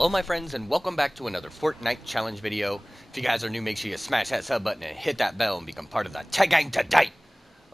Hello my friends and welcome back to another Fortnite challenge video. If you guys are new, make sure you smash that sub button and hit that bell and become part of the Tag Gang today!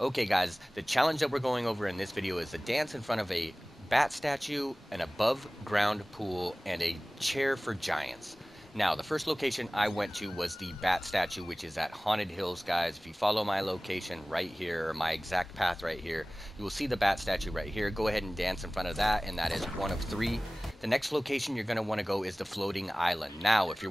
Okay guys, the challenge that we're going over in this video is to dance in front of a bat statue, an above ground pool, and a chair for giants. Now, the first location I went to was the bat statue, which is at Haunted Hills, guys. If you follow my location right here, or my exact path right here, you will see the bat statue right here. Go ahead and dance in front of that, and that is one of three. The next location you're going to want to go is the floating island. Now, if you're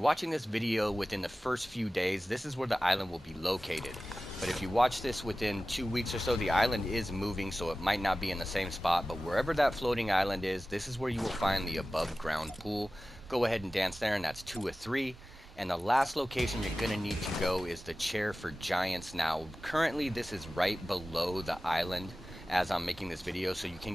watching this video within the first few days, this is where the island will be located. But if you watch this within two weeks or so, the island is moving, so it might not be in the same spot. But wherever that floating island is, this is where you will find the above ground pool. Go ahead and dance there, and that's two or three. And the last location you're going to need to go is the chair for giants. Now, currently this is right below the island as I'm making this video, so you can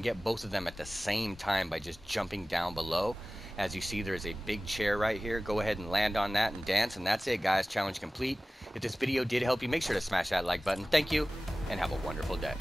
get both of them at the same time by just jumping down below. As you see, there's a big chair right here. Go ahead and land on that and dance, and that's it, guys. Challenge complete. If this video did help you, make sure to smash that like button. Thank you, and have a wonderful day.